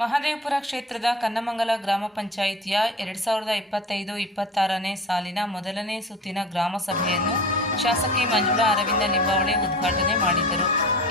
ಮಹದೇವಪುರ ಕ್ಷೇತ್ರದ ಕನ್ನಮಂಗಲ ಗ್ರಾಮ ಪಂಚಾಯಿತಿಯ ಎರಡು ಸಾವಿರದ ಇಪ್ಪತ್ತೈದು ಇಪ್ಪತ್ತಾರನೇ ಸಾಲಿನ ಮೊದಲನೇ ಸುತ್ತಿನ ಗ್ರಾಮ ಸಭೆಯನ್ನು ಶಾಸಕಿ ಮಂಜುಳಾ ಅರವಿಂದ ನಿಂಬಾವಳಿ ಉದ್ಘಾಟನೆ ಮಾಡಿದರು.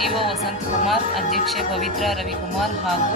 ಇಒ ವಸಂತಕುಮಾರ್, ಅಧ್ಯಕ್ಷೆ ಪವಿತ್ರ ರವಿಕುಮಾರ್ ಹಾಗೂ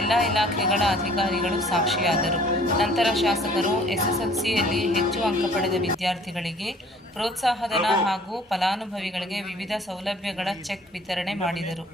ಎಲ್ಲ ಇಲಾಖೆಗಳ ಅಧಿಕಾರಿಗಳು ಸಾಕ್ಷಿಯಾದರು. ನಂತರ ಶಾಸಕರು ಎಸ್ಎಸ್ಎಲ್ಸಿಯಲ್ಲಿ ಹೆಚ್ಚು ಅಂಕ ಪಡೆದ ವಿದ್ಯಾರ್ಥಿಗಳಿಗೆ ಪ್ರೋತ್ಸಾಹಧನ ಹಾಗೂ ಫಲಾನುಭವಿಗಳಿಗೆ ವಿವಿಧ ಸೌಲಭ್ಯಗಳ ಚೆಕ್ ವಿತರಣೆ ಮಾಡಿದರು.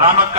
ರಾಮಕ್ಕ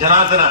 ಜನಾರ್ದನ.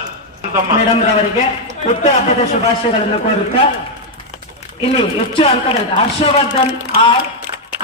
ಮೇಡಮ್ ರವರಿಗೆ ಹುಟ್ಟು ಹಬ್ಬದ ಶುಭಾಶಯಗಳನ್ನು ಕೋರುತ್ತಾ ಇಲ್ಲಿ ಹೆಚ್ಚು ಅಂಕದ ಹರ್ಷವರ್ಧನ್ ಆರ್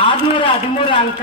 ಆರ್ನೂರ ಹದಿಮೂರು ಅಂಕ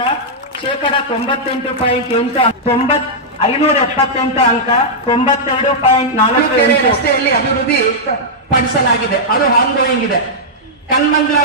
ಶೇಕಡ ತೊಂಬತ್ತೆಂಟು ಪಾಯಿಂಟ್ ಎಂಟು ತೊಂಬತ್ ಐನೂರ ಎಪ್ಪತ್ತೆಂಟು ಅಂಕ ತೊಂಬತ್ತೆರಡು ಪಾಯಿಂಟ್ ನಾಲ್ಕು ರಸ್ತೆಯಲ್ಲಿ ಅಭಿವೃದ್ಧಿ ಪಡಿಸಲಾಗಿದೆ. ಅದು ಆನ್ಗೋಯಿಂಗ್ ಇದೆ. ಕನ್ಮಂಗ್ಲ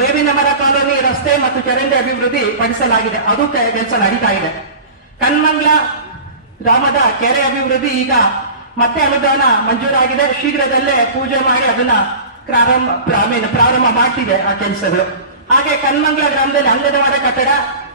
ಬೇವಿನ ಮರ ಕಾಲೋನಿ ರಸ್ತೆ ಮತ್ತು ಚರಂಡಿ ಅಭಿವೃದ್ಧಿ ಪಡಿಸಲಾಗಿದೆ. ಅದು ಕೆಲಸ ನಡೀತಾ ಇದೆ. ಕನ್ಮಂಗ್ಲ ಗ್ರಾಮದ ಕೆರೆ ಅಭಿವೃದ್ಧಿ ಈಗ ಮತ್ತೆ ಅನುದಾನ ಮಂಜೂರಾಗಿದೆ. ಶೀಘ್ರದಲ್ಲೇ ಪೂಜೆ ಮಾಡಿ ಅದನ್ನ ಪ್ರಾರಂಭ ಪ್ರಾರಂಭ ಮಾಡ್ತಿದೆ ಆ ಕೆಲಸಗಳು. ಹಾಗೆ ಕನ್ಮಂಗ್ಲ ಗ್ರಾಮದಲ್ಲಿ ಅಂಗನವಾಡಿ ಕಟ್ಟಡ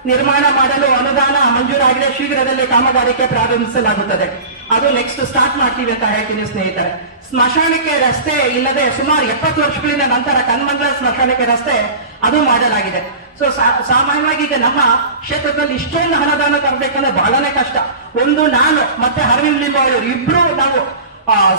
ನಿರ್ಮಾಣ ಮಾಡಲು ಅನುದಾನ ಮಂಜೂರಾಗಿದೆ. ಶೀಘ್ರದಲ್ಲೇ ಕಾಮಗಾರಿಕೆ ಪ್ರಾರಂಭಿಸಲಾಗುತ್ತದೆ. ಅದು ನೆಕ್ಸ್ಟ್ ಸ್ಟಾರ್ಟ್ ಮಾಡ್ತೀವಿ ಅಂತ ಹೇಳ್ತೀನಿ ಸ್ನೇಹಿತರೆ. ಸ್ಮಶಾನಕ್ಕೆ ರಸ್ತೆ ಇಲ್ಲದೆ ಸುಮಾರು ಎಪ್ಪತ್ತು ವರ್ಷಗಳಿಂದ ನಂತರ ಕನ್ಮಂಗ್ಲ ಸ್ಮಶಾನಕ್ಕೆ ರಸ್ತೆ ಅದು ಮಾಡಲಾಗಿದೆ. ಸೊ ಸಾಮಾನ್ಯವಾಗಿ ಈಗ ನಮ್ಮ ಕ್ಷೇತ್ರದಲ್ಲಿ ಇಷ್ಟೊಂದು ಹಣದಾನ ತರಬೇಕಂದ್ರೆ ಬಹಳನೇ ಕಷ್ಟ. ಒಂದು ನಾನು ಮತ್ತೆ ಅರವಿಂದ್ ಲಿಂಬಾವಳಿ ಇಬ್ರು ನಾವು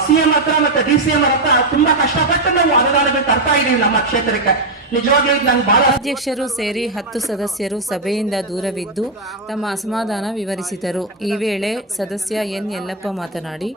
ಸಿಎಂ ಹತ್ರ ಮತ್ತೆ ಡಿ ಸಿ ಎಂ ಹತ್ರ ತುಂಬಾ ಕಷ್ಟಪಟ್ಟು ನಾವು ಅನುದಾನಗಳು ತರ್ತಾ ಇದೀವಿ ನಮ್ಮ ಕ್ಷೇತ್ರಕ್ಕೆ. ಅಧ್ಯಕ್ಷರು ಸೇರಿ ಹತ್ತು ಸದಸ್ಯರು ಸಭೆಯಿಂದ ದೂರವಿದ್ದು ತಮ್ಮ ಅಸಮಾಧಾನ ವಿವರಿಸಿದರು. ಈ ವೇಳೆ ಸದಸ್ಯ ಎನ್ ಯಲ್ಲಪ್ಪ ಮಾತನಾಡಿ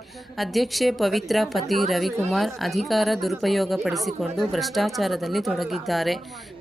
ಅಧ್ಯಕ್ಷೆ ಪವಿತ್ರ ಪತಿ ರವಿಕುಮಾರ್ ಅಧಿಕಾರ ದುರುಪಯೋಗಪಡಿಸಿಕೊಂಡು ಭ್ರಷ್ಟಾಚಾರದಲ್ಲಿ ತೊಡಗಿದ್ದಾರೆ.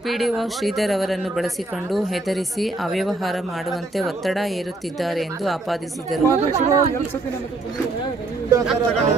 ಪಿಡಿಒ ಶ್ರೀಧರ್ ಅವರನ್ನು ಬಳಸಿಕೊಂಡು ಹೆದರಿಸಿ ಅವ್ಯವಹಾರ ಮಾಡುವಂತೆ ಒತ್ತಡ ಏರುತ್ತಿದ್ದಾರೆ ಎಂದು ಆಪಾದಿಸಿದರು.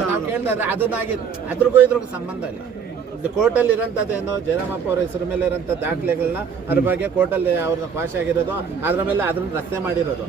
ನಾವು ಕೇಳ್ತಾ ಅದನ್ನಾಗಿ ಅದ್ರಿಗೂ ಇದ್ರಿಗೂ ಸಂಬಂಧ ಇಲ್ಲ. ಇದು ಕೋರ್ಟಲ್ಲಿ ಇರೋಂಥದ್ದೇನು ಜಯರಾಮಪ್ಪ ಅವರ ಹೆಸರು ಮೇಲೆ ಇರೋಂಥ ದಾಖಲೆಗಳನ್ನ ಅದ್ರ ಬಗ್ಗೆ ಕೋರ್ಟಲ್ಲಿ ಅವ್ರನ್ನ ಪಾಸ್ ಆಗಿರೋದು ಅದ್ರ ಮೇಲೆ ಅದನ್ನ ರಸ್ತೆ ಮಾಡಿರೋದು.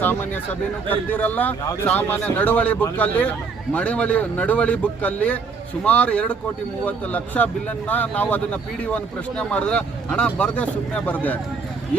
ಸಾಮಾನ್ಯ ಸಭೆನೂ ಕರೆದಿರಲ್ಲ ಸಾಮಾನ್ಯ ನಡುವಳಿ ಬುಕ್ ಅಲ್ಲಿ ಮಡಿವಳಿ ನಡುವಳಿ ಬುಕ್ ಅಲ್ಲಿ ಸುಮಾರು ಎರಡು ಕೋಟಿ ಮೂವತ್ತು ಲಕ್ಷ ಬಿಲ್ಲನ್ನ ನಾವು ಅದನ್ನ ಪಿ ಡಿ ಒನ್ ಪ್ರಶ್ನೆ ಮಾಡಿದ್ರೆ ಹಣ ಬರ್ದೆ ಸುಮ್ಮನೆ ಬರ್ದೆ.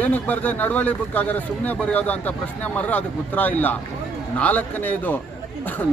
ಏನಕ್ಕೆ ಬರ್ದೆ? ನಡುವಳಿ ಬುಕ್ ಆಗಾರೆ ಸುಮ್ಮನೆ ಬರೆಯೋದು ಅಂತ ಪ್ರಶ್ನೆ ಮಾಡಿದ್ರೆ ಅದಕ್ಕೆ ಉತ್ತರ ಇಲ್ಲ. ನಾಲ್ಕನೇದು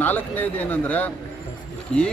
ನಾಲ್ಕನೇದು ಏನಂದ್ರೆ ಈ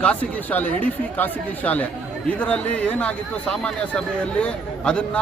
ಖಾಸಗಿ ಶಾಲೆ ಇಡಿಫಿ ಖಾಸಗಿ ಶಾಲೆ ಇದರಲ್ಲಿ ಏನಾಗಿತ್ತು ಸಾಮಾನ್ಯ ಸಭೆಯಲ್ಲಿ ಅದನ್ನ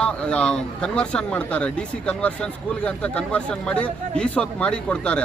ಕನ್ವರ್ಷನ್ ಮಾಡ್ತಾರೆ. ಡಿ ಸಿ ಕನ್ವರ್ಷನ್ ಸ್ಕೂಲ್ಗೆ ಅಂತ ಕನ್ವರ್ಷನ್ ಮಾಡಿ, ಈ ಸ್ವತ್ತು ಮಾಡಿ ಕೊಡ್ತಾರೆ.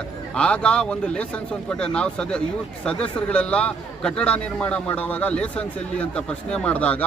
ಆಗ ಒಂದು ಲೇಸನ್ಸ್ ಒಂದು ಕೊಟ್ಟೆ ನಾವು ಸದ ಇವ್ ಸದಸ್ಯರುಗಳೆಲ್ಲ ಕಟ್ಟಡ ನಿರ್ಮಾಣ ಮಾಡುವಾಗ ಲೇಸನ್ಸ್ ಎಲ್ಲಿ ಅಂತ ಪ್ರಶ್ನೆ ಮಾಡಿದಾಗ,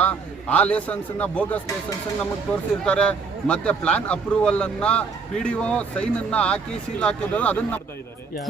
ಆ ಲೇಸನ್ಸನ್ನ ಬೋಗಸ್ ಲೇಸನ್ಸ್ ನಮಗೆ ತೋರಿಸಿರ್ತಾರೆ. ಮತ್ತೆ ಪ್ಲಾನ್ ಅಪ್ರೂವಲ್ ಅನ್ನ ಪಿ ಡಿ ಒ ಸೈನ್ ಅನ್ನ ಹಾಕಿ ಸೀಲ್ ಹಾಕಿದ್ರು ಅದನ್ನ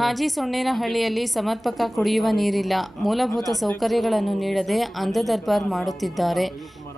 ಹಾಜಿ ಸೊಣ್ಣೇನಹಳ್ಳಿಯಲ್ಲಿ ಸಮರ್ಪಕ ಕುಡಿಯುವ ನೀರಿಲ್ಲ. ಮೂಲಭೂತ ಸೌಕರ್ಯಗಳನ್ನು ನೀಡದೆ ಅಂಧ ದರ್ಬಾರ್ ಮಾಡುತ್ತಿದ್ದಾರೆ.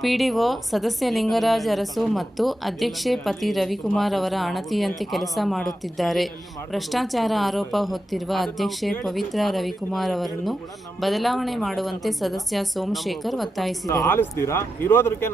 ಪಿಡಿಒ ಸದಸ್ಯ ಲಿಂಗರಾಜ್ ಅರಸು ಮತ್ತು ಅಧ್ಯಕ್ಷೆ ಪತಿ ರವಿಕುಮಾರ್ ಅವರ ಅಣತಿಯಂತೆ ಕೆಲಸ ಮಾಡುತ್ತಿದ್ದಾರೆ. ಭ್ರಷ್ಟಾಚಾರ ಆರೋಪ ಹೊತ್ತಿರುವ ಅಧ್ಯಕ್ಷೆ ಪವಿತ್ರ ರವಿಕುಮಾರ್ ಅವರನ್ನು ಬದಲಾವಣೆ ಮಾಡುವಂತೆ ಸದಸ್ಯ ಸೋಮಶೇಖರ್ ಒತ್ತಾಯಿಸಿದರು.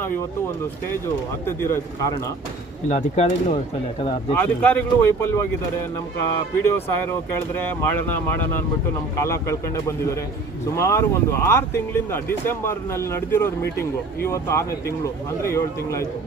ನಾವು ಇವತ್ತು ಒಂದು ಸ್ಟೇಜ್ ಹತ್ತದಿರೋ ಕಾರಣ. ಇಲ್ಲ, ಅಧಿಕಾರಿಗಳು ವೈಫಲ್ಯ, ಯಾಕಂದ್ರೆ ಅಧಿಕಾರಿಗಳು ವೈಫಲ್ಯವಾಗಿದ್ದಾರೆ. ನಮ್ಮ ಪಿ ಡಿ ಒ ಸಾಯರು ಕೇಳಿದ್ರೆ, ಮಾಡೋಣ ಮಾಡೋಣ ಅಂದ್ಬಿಟ್ಟು ನಮ್ಮ ಕಾಲ ಕಳ್ಕೊಂಡೇ ಬಂದಿದ್ದಾರೆ. ಸುಮಾರು ಒಂದು ಆರು ತಿಂಗಳಿಂದ ಡಿಸೆಂಬರ್ನಲ್ಲಿ ನಡೆದಿರೋದು ಮೀಟಿಂಗು. ಇವತ್ತು ಆರನೇ ತಿಂಗಳು, ಅಂದರೆ ಏಳು ತಿಂಗಳಾಯ್ತು.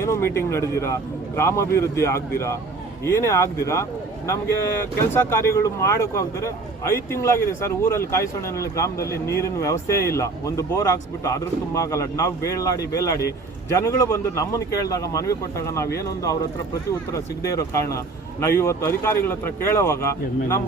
ಏನೂ ಮೀಟಿಂಗ್ ನಡೆದಿರಾ ಗ್ರಾಮಾಭಿವೃದ್ಧಿ ಆಗ್ದಿರಾ? ಏನೇ ಆಗ್ದಿರಾ ನಮಗೆ ಕೆಲಸ ಕಾರ್ಯಗಳು ಮಾಡೋಕೆ ಹೋಗ್ತಾರೆ ಐದು ತಿಂಗಳಾಗಿದೆ ಸರ್ ಊರಲ್ಲಿ ಕಾಯಿಸೋಣನಲ್ಲಿ ಗ್ರಾಮದಲ್ಲಿ ನೀರಿನ ವ್ಯವಸ್ಥೆ ಇಲ್ಲ. ಒಂದು ಬೋರ್ ಹಾಕ್ಸ್ಬಿಟ್ಟು ಅದ್ರ ತುಂಬ ಆಗಲ್ಲ ನಾವು ಬೇಳಾಡಿ ಬೇಲಾಡಿ ಜನಗಳು ಬಂದು ನಮ್ಮನ್ನು ಕೇಳಿದಾಗ ಮನವಿ ಕೊಟ್ಟಾಗ ನಾವೇನೊಂದು ಅವ್ರ ಹತ್ರ ಪ್ರತಿ ಉತ್ತರ ಸಿಗದೆ ಇರೋ ಕಾರಣ ನಾವು ಇವತ್ತು ಅಧಿಕಾರಿಗಳ ಹತ್ರ ಕೇಳೋವಾಗ ನಮ್ಮ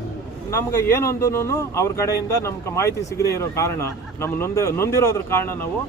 ನಮ್ಗೆ ಏನೊಂದು ಅವ್ರ ಕಡೆಯಿಂದ ನಮ್ಗೆ ಮಾಹಿತಿ ಸಿಗದೆ ಇರೋ ಕಾರಣ ನಮ್ಮ ನೊಂದ ನೊಂದಿರೋದ್ರ ಕಾರಣ ನಾವು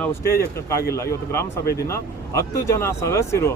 ನಾವು ಸ್ಟೇಜ್ ಎಕ್ಕಾಗಿಲ್ಲ ಇವತ್ತು ಗ್ರಾಮ ಸಭೆ ದಿನ ಹತ್ತು ಜನ ಸದಸ್ಯರು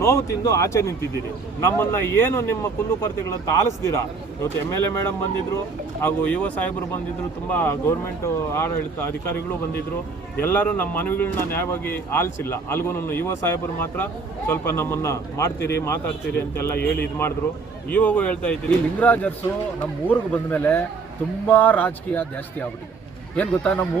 ನೋವು ತಿಂದು ಆಚೆ ನಿಂತಿದ್ದೀರಿ. ನಮ್ಮನ್ನ ಏನು ನಿಮ್ಮ ಕುಂದುಕೊರತೆಗಳಂತ ಆಲಿಸ್ದಿರಾ ಇವತ್ತು ಎಂ ಎಲ್ ಎ ಮೇಡಮ್ ಬಂದಿದ್ರು, ಹಾಗೂ ಯುವ ಸಾಹೇಬರು ಬಂದಿದ್ರು, ತುಂಬ ಗೌರ್ಮೆಂಟ್ ಆಡಳಿತ ಅಧಿಕಾರಿಗಳು ಬಂದಿದ್ರು. ಎಲ್ಲರೂ ನಮ್ಮ ಮನವಿಗಳನ್ನ ನ್ಯಾಯವಾಗಿ ಆಲಿಸಿಲ್ಲ. ಅಲ್ಗೂ ಯುವ ಸಾಹೇಬರು ಮಾತ್ರ ಸ್ವಲ್ಪ ನಮ್ಮನ್ನ ಮಾಡ್ತೀರಿ, ಮಾತಾಡ್ತೀರಿ ಅಂತೆಲ್ಲ ಹೇಳಿ ಇದು ಮಾಡಿದ್ರು. ಇವಾಗೂ ಹೇಳ್ತಾ ಈ ಇದ್ದೀರಿ ಲಿಂಗರಾಜರ್ಸು ನಮ್ಮ ಊರಿಗೆ ಬಂದ ಮೇಲೆ ತುಂಬಾ ರಾಜಕೀಯ ಜಾಸ್ತಿ ಆಗ್ಬಿಟ್ಟಿದೆ. ಏನು ಗೊತ್ತಾ? ನಮ್ಮ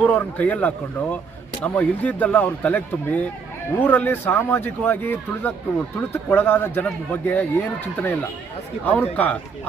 ಊರವ್ರನ್ನ ಕೈಯಲ್ಲಿ ಹಾಕ್ಕೊಂಡು ನಮ್ಮ ಇಲ್ದಿದ್ದೆಲ್ಲ ಅವ್ರ ತಲೆಗೆ ತುಂಬಿ ಊರಲ್ಲಿ ಸಾಮಾಜಿಕವಾಗಿ ತುಳಿದ ತುಳಿತಕ್ಕೊಳಗಾದ ಜನದ ಬಗ್ಗೆ ಏನು ಚಿಂತನೆ ಇಲ್ಲ. ಅವನು ಕ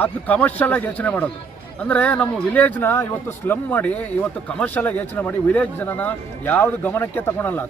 ಅದನ್ನ ಕಮರ್ಷಿಯಲ್ ಆಗಿ ಯೋಚನೆ ಮಾಡೋದು. ಅಂದರೆ ನಮ್ಮ ವಿಲೇಜ್ನ ಇವತ್ತು ಸ್ಲಮ್ ಮಾಡಿ, ಇವತ್ತು ಕಮರ್ಷಿಯಲ್ ಆಗಿ ಯೋಚನೆ ಮಾಡಿ ವಿಲೇಜ್ ಜನನ ಯಾವುದು ಗಮನಕ್ಕೆ ತಗೊಳಲ್ಲ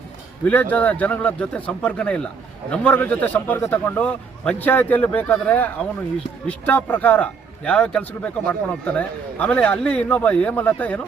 ವಿಲೇಜ್ ಜನಗಳ ಜೊತೆ ಸಂಪರ್ಕನೇ ಇಲ್ಲ. ನಂಬರ್ಗಳ ಜೊತೆ ಸಂಪರ್ಕ ತಗೊಂಡು ಪಂಚಾಯತಿಯಲ್ಲಿ ಬೇಕಾದರೆ ಅವನು ಇಷ್ಟ ಪ್ರಕಾರ ಯಾವ ಕೆಲಸಗಳು ಬೇಕೋ ಮಾಡ್ಕೊಂಡು ಹೋಗ್ತಾನೆ. ಆಮೇಲೆ ಅಲ್ಲಿ ಇನ್ನೊಬ್ಬ ಏಮಲ್ಲತ್ತ ಏನು?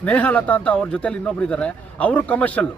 ಸ್ನೇಹಲತಾ. ಅಂತ ಅವ್ರ ಜೊತೆಲಿ ಇನ್ನೊಬ್ರು ಇದ್ದಾರೆ ಅವರು ಕಮರ್ಷಿಯಲ್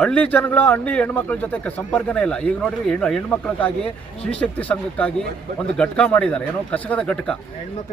ಹಳ್ಳಿ ಜನಗಳ ಹಳ್ಳಿ ಹೆಣ್ಮಕ್ಳ ಜೊತೆ ಸಂಪರ್ಕನೇ ಇಲ್ಲ. ಈಗ ನೋಡ್ರಿ ಹೆಣ್ಣು ಹೆಣ್ಮಕ್ಳಿಗಾಗಿ ಶ್ರೀಶಕ್ತಿ ಸಂಘಕ್ಕಾಗಿ ಒಂದು ಘಟಕ ಮಾಡಿದ್ದಾರೆ. ಏನೋ ಕಸಗದ ಘಟಕ.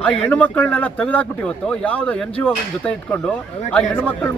ಆ ಹೆಣ್ಮಕ್ಳನ್ನೆಲ್ಲ ತೆಗೆದಾಕ್ಬಿಟ್ಟು ಇವತ್ತು ಯಾವುದೋ ಎನ್ ಜಿ ಜೊತೆ ಇಟ್ಕೊಂಡು ಆ ಹೆಣ್ಮಕ್ಳ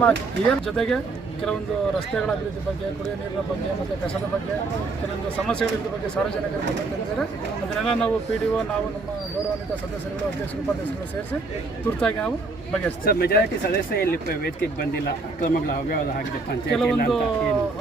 ಏನು ಜೊತೆಗೆ ಕೆಲವೊಂದು ರಸ್ತೆಗಳ ಅಭಿವೃದ್ಧಿ ಬಗ್ಗೆ ಕುಡಿಯುವ ನೀರಿನ ಬಗ್ಗೆ ಮತ್ತು ಕಸದ ಬಗ್ಗೆ ಕೆಲವೊಂದು ಸಮಸ್ಯೆಗಳ ಬಗ್ಗೆ ಸಾರ್ವಜನಿಕರ ಬಗ್ಗೆ ತಿಳಿಸಿದರೆ ಅದನ್ನೆಲ್ಲ ನಾವು ಪಿ ಡಿ ಒ ನಾವು ನಮ್ಮ ಗೌರವಾನ್ವಿತ ಸದಸ್ಯರುಗಳು ಅಧ್ಯಕ್ಷರು ಉಪಾಧ್ಯಕ್ಷರು ಸೇರಿಸಿ ತುರ್ತಾಗಿ ನಾವು ಬಗ್ಗೆ ಸರ್ ಮೆಜಾರಿಟಿ ಸದಸ್ಯ ಇಲ್ಲಿ ವೇದಿಕೆಗೆ ಬಂದಿಲ್ಲ. ಅಕ್ರಮಗಳ ಅವ್ಯವಹಾರ ಆಗಿದೆ ಕೆಲವೊಂದು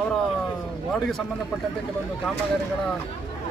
ಅವರ ವಾರ್ಡ್ಗೆ ಸಂಬಂಧಪಟ್ಟಂತೆ ಕೆಲವೊಂದು ಕಾಮಗಾರಿಗಳ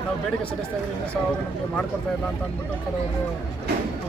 ನಾವು ಬೇಡಿಕೆ ಸಲ್ಲಿಸ್ತಾ ಇದ್ದೀವಿ. ಇನ್ನೂ ಸಹ ಅವರು ನಮಗೆ ಮಾಡಿಕೊಡ್ತಾ ಇಲ್ಲ ಅಂತ ಅಂದ್ಬಿಟ್ಟು ಕೆಲವರು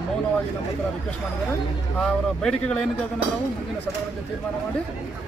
ಮೌನವಾಗಿ ನಮ್ಮ ಹತ್ರ ರಿಕ್ವೆಸ್ಟ್ ಮಾಡಿದ್ದಾರೆ. ಆ ಅವರ ಬೇಡಿಕೆಗಳೇನಿದೆ ಅದನ್ನು ನಾವು ಮುಂದಿನ ಸಭೆಗಳಲ್ಲಿ ತೀರ್ಮಾನ ಮಾಡಿ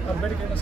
ಅವ್ರ ಬೇಡಿಕೆಯನ್ನು